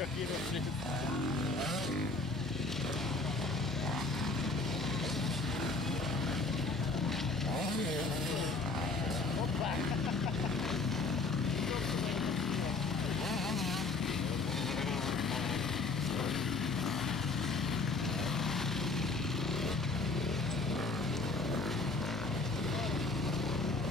aqui no frio.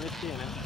Valamit kéne.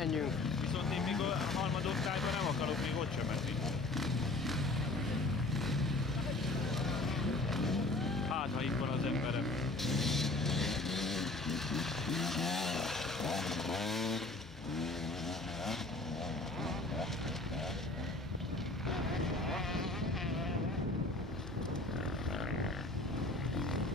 Menjünk.